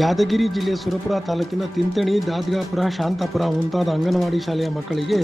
ಯಾದಗಿರಿ ಜಿಲ್ಲೆಯ ಸುರಪುರ ತಾಲೂಕಿನ ತಿಂತಣಿ, ದಾದ್ಗಾಪುರ, ಶಾಂತಾಪುರ ಮುಂತಾದ ಅಂಗನವಾಡಿ ಶಾಲೆಯ ಮಕ್ಕಳಿಗೆ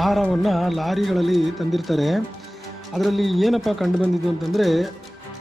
ಆಹಾರವನ್ನು ಲಾರಿಗಳಲ್ಲಿ ತಂದಿರ್ತಾರೆ. ಅದರಲ್ಲಿ ಏನಪ್ಪ ಕಂಡು ಬಂದಿದ್ದು ಅಂತಂದರೆ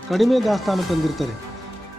ಕಡಿಮೆ ದಾಸ್ತಾನು ತಂದಿರ್ತಾರೆ.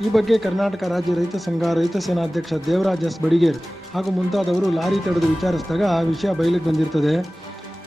ಈ ಬಗ್ಗೆ ಕರ್ನಾಟಕ ರಾಜ್ಯ ರೈತ ಸಂಘ, ರೈತ ಸೇನಾಧ್ಯಕ್ಷ ದೇವರಾಜ್ ಎಸ್. ಬಡಿಗೇರ್ ಹಾಗೂ ಮುಂತಾದವರು ಲಾರಿ ತಡೆದು ವಿಚಾರಿಸಿದಾಗ ಆ ವಿಷಯ ಬಯಲಿಗೆ ಬಂದಿರ್ತದೆ.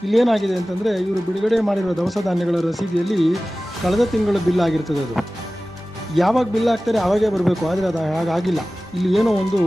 ಇಲ್ಲೇನಾಗಿದೆ ಅಂತಂದರೆ ಇವರು ಬಿಡುಗಡೆ ಮಾಡಿರುವ ದವಸ ಧಾನ್ಯಗಳ ರಸೀದಿಯಲ್ಲಿ ಕಳೆದ ತಿಂಗಳ ಬಿಲ್ ಆಗಿರ್ತದೆ ಅದು. ಯಾವಾಗ ಬಿಲ್ ಹಾಕ್ತಾರೆ ಆವಾಗೇ ಬರಬೇಕು, ಆದರೆ ಅದು ಹಾಗಾಗಿಲ್ಲ. ಇಲ್ಲಿ ಏನೋ ಒಂದು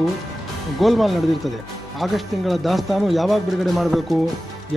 ಗೋಲ್ಮಾಲ್ ನಡೆದಿರ್ತದೆ. ಆಗಸ್ಟ್ ತಿಂಗಳ ದಾಸ್ತಾನು ಯಾವಾಗ ಬಿಡುಗಡೆ ಮಾಡಬೇಕು?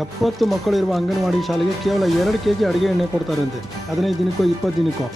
ಎಪ್ಪತ್ತು ಮಕ್ಕಳು ಇರುವ ಅಂಗನವಾಡಿ ಶಾಲೆಗೆ ಕೇವಲ ಎರಡು ಕೆ ಜಿ ಅಡುಗೆ ಎಣ್ಣೆ ಕೊಡ್ತಾರಂತೆ. ಹದಿನೈದು ದಿನಕ್ಕೋ, ಇಪ್ಪತ್ತು ದಿನಕ್ಕೋ?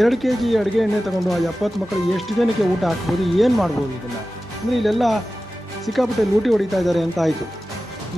ಎರಡು ಕೆ ಜಿ ಅಡುಗೆ ಎಣ್ಣೆ ತಗೊಂಡು ಆ ಎಪ್ಪತ್ತು ಮಕ್ಕಳು ಎಷ್ಟು ಜನಕ್ಕೆ ಊಟ ಹಾಕ್ಬೋದು, ಏನು ಮಾಡ್ಬೋದು ಇದನ್ನು? ಅಂದರೆ ಇಲ್ಲೆಲ್ಲ ಸಿಕ್ಕಾಪಟ್ಟೆ ಲೂಟಿ ಹೊಡಿತಾ ಇದ್ದಾರೆ ಅಂತ ಆಯಿತು.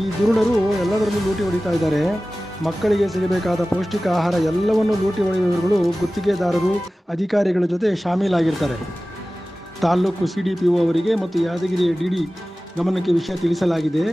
ಈ ದುರುಡರು ಎಲ್ಲದರಲ್ಲೂ ಲೂಟಿ ಹೊಡಿತಾ ಇದ್ದಾರೆ. ಮಕ್ಕಳಿಗೆ ಸಿಗಬೇಕಾದ ಪೌಷ್ಟಿಕ ಆಹಾರ ಎಲ್ಲವನ್ನು ಲೂಟಿ ಹೊಡೆಯುವವರುಗಳು ಗುತ್ತಿಗೆದಾರರು, ಅಧಿಕಾರಿಗಳ ಜೊತೆ ಶಾಮೀಲಾಗಿರ್ತಾರೆ. Taluk C D P O ಅವರಿಗೆ ಮತ್ತು ಯಾದಗಿರಿ ಡಿ ಡಿ ಗಮನಕ್ಕೆ ವಿಷಯ ತಿಳಿಸಲಾಗಿದೆ.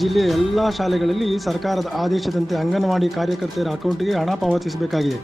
ಜಿಲ್ಲೆಯ ಎಲ್ಲ ಶಾಲೆಗಳಲ್ಲಿ ಸರ್ಕಾರದ ಆದೇಶದಂತೆ ಅಂಗನವಾಡಿ ಕಾರ್ಯಕರ್ತೆಯರ ಅಕೌಂಟಿಗೆ ಹಣ ಪಾವತಿಸಬೇಕಾಗಿದೆ.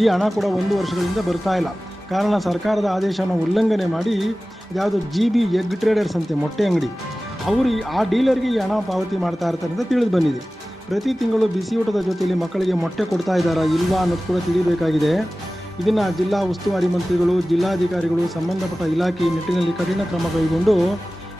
ಈ ಹಣ ಕೂಡ ಒಂದು ವರ್ಷಗಳಿಂದ ಬರ್ತಾ ಇಲ್ಲ. ಕಾರಣ ಸರ್ಕಾರದ ಆದೇಶವನ್ನು ಉಲ್ಲಂಘನೆ ಮಾಡಿ ಯಾವುದು ಜಿ ಬಿ ಎಗ್ ಟ್ರೇಡರ್ಸ್ ಅಂತೆ ಮೊಟ್ಟೆ ಅಂಗಡಿ. ಅವರು ಆ ಡೀಲರ್ಗೆ ಈ ಹಣ ಪಾವತಿ ಮಾಡ್ತಾ ಇರ್ತಾರೆ ಅಂತ ತಿಳಿದು ಬಂದಿದೆ. ಪ್ರತಿ ತಿಂಗಳು ಬಿಸಿ ಊಟದ ಜೊತೆಯಲ್ಲಿ ಮಕ್ಕಳಿಗೆ ಮೊಟ್ಟೆ ಕೊಡ್ತಾ ಇದ್ದಾರಾ ಇಲ್ವಾ ಅನ್ನೋದು ಕೂಡ ತಿಳಿಯಬೇಕಾಗಿದೆ. ಇದನ್ನು ಜಿಲ್ಲಾ ಉಸ್ತುವಾರಿ ಮಂತ್ರಿಗಳು ಜಿಲ್ಲಾಧಿಕಾರಿಗಳು ಸಂಬಂಧಪಟ್ಟ ಇಲಾಖೆ ನಿಟ್ಟಿನಲ್ಲಿ ಕಠಿಣ ಕ್ರಮ ಕೈಗೊಂಡು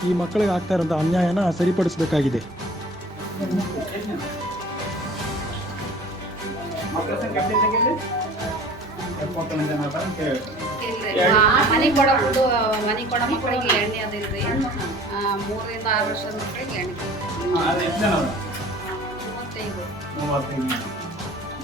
ಈ ಮಕ್ಕಳಿಗೆ ಆಗ್ತಾ ಇರೋಂಥ ಅನ್ಯಾಯನ ಸರಿಪಡಿಸಬೇಕಾಗಿದೆ. ಕೊಡೋ ಕೊಡೋ ಮಕ್ಕಳಿಗೆ ಎಣ್ಣೆ ಮೂರರಿಂದ ಆರು ವರ್ಷದ ಮಕ್ಕಳಿಗೆ ಎಣ್ಣೆ. ಮೂವತ್ತೈದು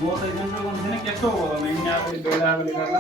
ಮೂವತ್ತೈದು ಜನರಿಗೆ ಒಂದು ದಿನಕ್ಕೆ ಎಷ್ಟು ಹೋಗೋದು ಎಣ್ಣೆ ಆಗಲಿ ಬೇಳೆ ಆಗಲಿ ಅಲ್ಲ.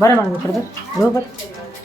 ಬರ ಮಾಡ್ಬೇಕು ಬರ್ರಿ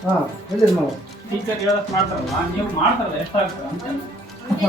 ಹಾಂ ಎಲ್ಲಿದೆ ನಾವು ಟೀಚರ್ ಹೇಳೋದು ಮಾಡ್ತಾರಲ್ಲ ನೀವು ಮಾಡ್ತಾರಲ್ಲ ಎಷ್ಟಾಗ್ತದೆ ಅಂತ.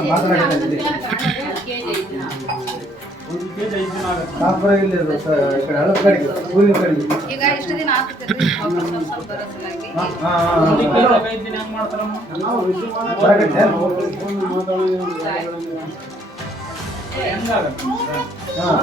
ಮಾತನಾಡಿದ್ದೀವಿ ಕೆ ಜಿ ಐದು ಒಂದು ಕೆ ಜಿ ಐದು ದಿನ ಆಗುತ್ತೆ ನಾಲ್ಕುವರೆ ಇಲ್ಲಿ ಕಡೆಗೆ ಊರಿನ ಕಡೆಗೆ ಈಗ ಇಷ್ಟು ದಿನ ಸ್ವಲ್ಪ ಸ್ವಲ್ಪ ಬರೋ ಸಲುವಾಗಿ.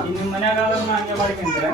ನಿಮ್ಮ ಮನ್ಯಾಗ ಹಂಗೆ ಮಾಡ್ಕೊಂಡ್ರೆ?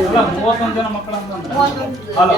ಅಲ್ಲ ಮೂವತ್ತೊಂದು ಜನ ಮಕ್ಕಳು ಅಂತಂದ್ರೆ ಅಲ್ಲ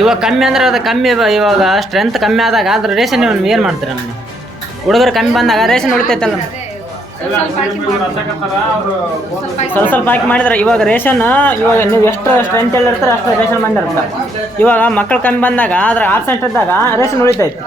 ಇವಾಗ ಕಮ್ಮಿ ಅಂದ್ರೆ ಅದು ಕಮ್ಮಿ ಇವಾಗ ಸ್ಟ್ರೆಂತ್ ಕಮ್ಮಿ ಆದಾಗ ಅದ್ರ ರೇಷನ್ ಏನು ಮಾಡ್ತೀರ ನಮ್ಮ ಹುಡುಗರು ಕಮ್ಮಿ ಬಂದಾಗ ರೇಷನ್ ಉಳಿತೈತಲ್ಲ? ಎಲ್ಲ ಸ್ವಲ್ಪ ಸ್ವಲ್ಪ ಹಾಕಿ ಮಾಡಿದ್ರೆ ಇವಾಗ ರೇಷನ್, ಇವಾಗ ನೀವು ಎಷ್ಟು ಸ್ಟ್ರೆಂತ್ ಇರ್ತಾರೆ ಅಷ್ಟು ರೇಷನ್ ಬಂದಿರುತ್ತೆ ಇವಾಗ ಮಕ್ಕಳು ಕಮ್ಮಿ ಬಂದಾಗ ಅದ್ರ ಆಬ್ಸೆಂಟ್ ಇದ್ದಾಗ ರೇಷನ್ ಉಳಿತೈತಿ.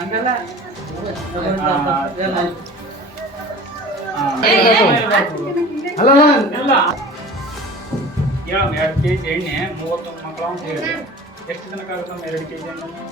ಹಂಗಲ್ಲ? ಎರಡು ಕೆ ಜಿ ಎಣ್ಣೆ ಮೂವತ್ತೊಂದು ಮಕ್ಕಳು ಎಷ್ಟು ಜನಕ್ಕೆ ಆಗುತ್ತಮ್ಮ ಎರಡು ಕೆ ಜಿ ಎಣ್ಣೆ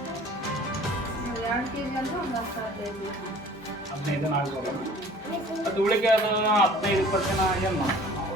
ಹದಿನೈದು ಆಗ್ಬೋದು ಅದು ಉಳಿಕೆ ಅದು ಹದಿನೈದು ಇಪ್ಪತ್ತು ಜನ ಏನು ಮಾಡ್ತಾರೆ ನಾವು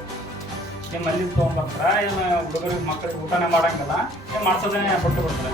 ಏನು ತೊಗೊಂಬರ್ತಾರ ಏನು ಹುಡುಗರಿಗೆ ಮಕ್ಕಳಿಗೆ ಊಟನೇ ಮಾಡಂಗಿಲ್ಲ ಏನು ಮಾಡ್ಸೋದೇ ಕೊಟ್ಟು ಬರ್ತಾರೆ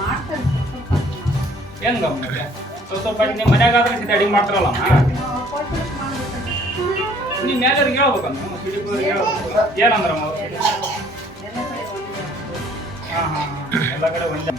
ಮಾಡ್ತಾರೆ ಸ್ವಲ್ಪ ಸ್ವಲ್ಪ ನಿಮ್ಮ ಮನ್ಯಾಗ ಆದ್ರೆ ಅಡಿಗೆ ಮಾಡ್ಬೇಕು ನೀನು ಯಾರ್ಯಾರಿಗೆ ಹೇಳ್ಬೇಕಂತ ನಮ್ಮ ಸಿಡಿಪುರಿಗೆ ಹೇಳ್ಬೇಕು ಕಡೆ ಹಾಂ ಹಾಂ. ಎಲ್ಲ ಕಡೆ ಒಂದೇ.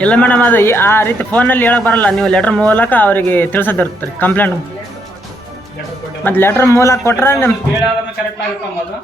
ಇಲ್ಲ ಮೇಡಮ್ ಅದು ಈ- ಆ ರೀತಿ ಫೋನಲ್ಲಿ ಹೇಳಕ್ ಬರಲ್ಲ. ನೀವು ಲೆಟರ್ ಮೂಲಕ ಅವರಿಗೆ ತಿಳಿಸೋದಿರ್ತಾರೆ ಕಂಪ್ಲೇಂಟ್ ಮತ್ತೆ ಕೊಟ್ಟು ಮತ್ತು ಲೆಟರ್ ಮೂಲಕ ಕೊಟ್ರೆ ನಿಮ್ಮ ಬೇಳೆ ಆದ್ರೆ ಕರೆಕ್ಟ್ ಆಗುತ್ತಮ್ಮ ಅದು?